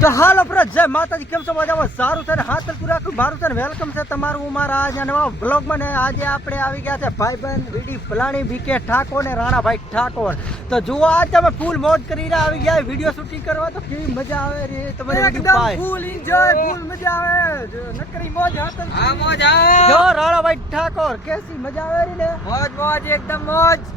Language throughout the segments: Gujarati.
તો હાલો પ્રજ જય માતાજી કેમ છો મજામાં? સારું છે ને? હાથલપુર આખું મારું છે ને? વેલકમ છે તમારું હું મારા આજે નવા બ્લોગમાં ને આજે આપણે આવી ગયા છે ભાઈબંધ વીડી ફલાણી બીકે ઠાકોર ને રાણાભાઈ ઠાકોર. તો જુઓ આજે અમે ફૂલ મોજ કરીને આવી ગયા વીડિયો શૂટિંગ કરવા. તો કેવી મજા આવે રે? તમારે ફૂલ એન્જોય ફૂલ મજા આવે. નકરી મોજ હાથલ હા મોજ જો રાણાભાઈ ઠાકોર કેસી મજા આવે રે મોજ મોજ એકદમ મોજ.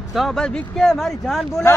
તો બસ બીકે મારી જાન બોલે.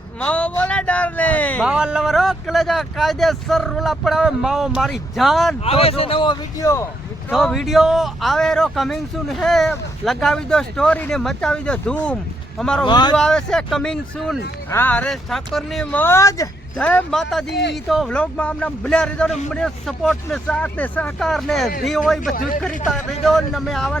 માવો બોલે ડાર્લિંગ બાવા લવર હો કલેજા કાયદેસર રૂલા પડાવે માવો મારી જાન. આવે છે નવો વિડિયો. તો વિડિયો આવે રો કમિંગ સૂન હે. લગાવી દો સ્ટોરી ને મચાવી દો ધૂમ. અમારો વિડિયો આવે છે કમિંગ સૂન હા હરેશ ઠાકોરની મોજ. જય માતાજી. તો વ્લોગમાં અમને બન્યા રહેજો ને મને સપોર્ટ ને સાથ ને સહકાર ને જે હોય બધું કરીતા રહેજો ને અમે આવા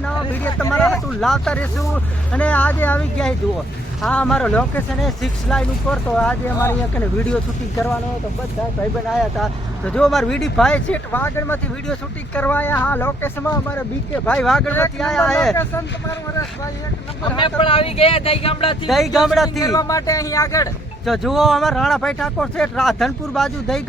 નવા વીડિયો તમારા હાથું લાવતા રહીશું. અને આજે આવી ગયા જુઓ. આ અમારો લોકેશન એ સિક્સ લાઈન ઉપર તો આજે અમારે અહીંયા કને વીડિયો શૂટિંગ કરવાનો હતો. બધા ભાઈબંધ આવ્યા હતા. તો જો અમારે વીડી ભાઈ છે વાગડમાંથી વીડિયો શૂટિંગ કરવા આવ્યા હા લોકેશનમાં અમારે બીકે ભાઈ વાગડમાંથી આવ્યા છે લોકેશન તમારું હરેશભાઈ એક નંબર અમે પણ આવી ગયા દઈ ગામડાથી દહીં ગામડાથી. કરવા માટે અહીં આગળ. તો જુઓ અમારા રાણાભાઈ ઠાકોર છે. રાધનપુર બાજુ દહીં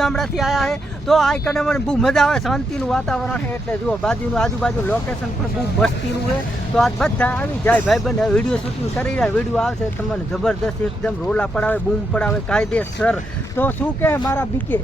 ગામડાથી આવ્યા છે. તો આ કને મને બહુ મજા આવે શાંતિનું વાતાવરણ છે. એટલે જુઓ બાજુનું આજુબાજુ લોકેશન પણ બહુ મસ્તીનું છે. તો આજ બધા આવી જાય. ભાઈ બંને વીડિયો શૂટિંગ કરી રહ્યા. વીડિયો આવશે તમને જબરદસ્ત એકદમ રોલા પડાવે બૂમ પડાવે કાયદેસર. તો શું કહે મારા બીકે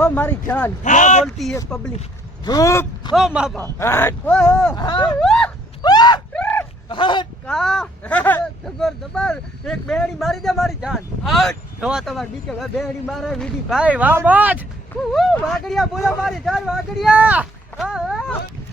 ઓ મારી જાન ક્યાં બોલતી હે પબ્લિક ધૂપ ઓ મા બાપ. ઓ કા જબર જબર એક બેડી મારી, વીડી ભાઈ, વાહ, મોજ! વાગડિયા બોલો મારી જાન વાગડિયા.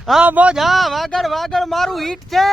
હા મોજ, હા, વાગડ વાગડ મારું હિટ છે.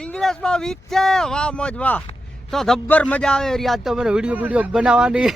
ઇંગ્લિશમાં વીક છે. વાહ, મોજ, વાહ. તો ધબ્બર મજા આવે યાદ તો મને વીડિયો વીડિયો બનાવવાની.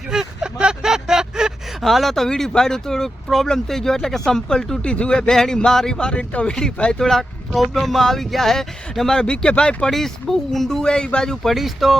હાલો, તો વીડી ભાઈ થોડુંક પ્રોબ્લેમ થઈ ગયો, એટલે કે સંપલ તૂટી જુએ બેહણી મારી મારી, તો વીડી ભાઈ થોડાક પ્રોબ્લેમમાં આવી ગયા હે. ને મારા બીકે ભાઈ પડીશ, બહુ ઊંડું હે, એ બાજુ પડીશ તો.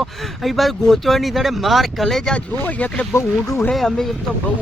એ બાજુ ગોચોની દડે માર કલેજા જો એકડે બહુ ઊંડું હે, અમે એક તો બહુ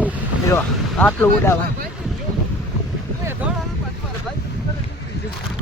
આટલો ઉડાવા.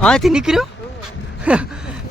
અહીંથી નીકળ્યો?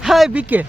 હાય મેં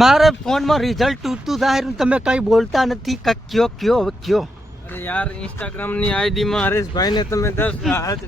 મારે ફોનમાં રિઝલ્ટ તૂટતું થાય તમે કંઈ બોલતા નથી કયો કયો કયો. અરે યાર ઇન્સ્ટાગ્રામની આઈડી માં હરેશભાઈ ને તમે 10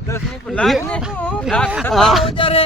10 ની પણ લાખ ને લાખ હા. હજારે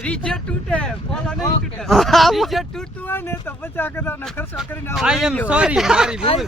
રિજેક્ટ તૂટે ફોલો નહીં તૂટે. રિજેક્ટ તૂટતું હોય ને તો પચાસ હજારનો ખર્ચો કરીને આવો આઈ એમ સોરી મારી ભૂલ.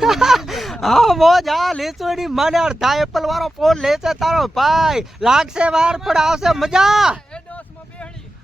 હા મોજ આ લેચોડી મને અડધા એપલ વાળો ફોન લેશે તારો ભાઈ. લાગશે વાર પણ આવશે મજા.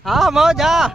હા મોજ હા.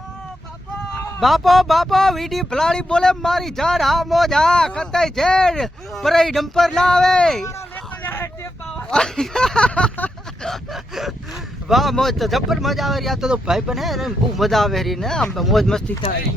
બાપા. બાપો વીડી ફલાડી બોલે મારી જાડ હા મોજ હા કતાઈ જેડ પરઈ ડમ્પર ના આવે. વાહ મોજ તો જબર મજા આવે યાર તો ભાઈ બને ને બહુ મજા આવે રી ને. આમ મોજ મસ્તી થાય.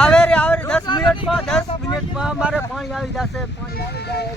આવે રે આવે દસ મિનિટમાં દસ મિનિટમાં અમારે પાણી આવી જશે. પાણી આવી જાય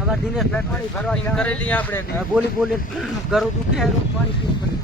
અમારે દિનેશભાઈ પાણી ભરવા કરેલી આપણે બોલી બોલી. ઘરો દુખે પાણી પીવું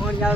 આપણે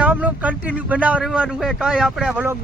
આમનું કન્ટિન્યુ બનાવ રહેવાનું હોય કાંઈ આપણે વ્લોગ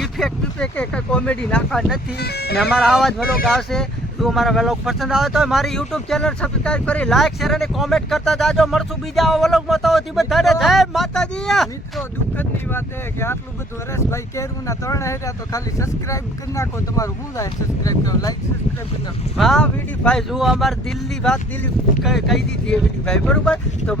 ઇફેક્ટ ઇફેક્ટ કે કોમેડી નાખવા નથી. અને અમારા આવા જ વ્લોગ આવશે. જો અમારા વ્લોગ પસંદ આવે તો મારી યુટ્યુબ ચેનલ સબસ્ક્રાઇબ કરી લાઈક શેર અને કોમેન્ટ કરતા જાજો. મળશું બીજા વ્લોગમાં તો હજી બધાને જય માતાજી. મિત્રો દુઃખદની વાત એ કે આટલું બધું હરેશભાઈ કેરું ના ત્રણ હેર્યા તો ખાલી સબસ્ક્રાઇબ કરી નાખો. તમારું શું થાય સબસ્ક્રાઇબ કરો? લાઈક સબસ્ક્રાઇબ કરી નાખો. હા વીડી ભાઈ જો અમારે દિલ્હી વાત દિલ્હી કહી દીધી વીડી ભાઈ બરોબર? તો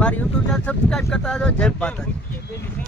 મારી યુટ્યુબ ચેનલ સબસ્ક્રાઇબ કરતા જાજો. જય માતાજી.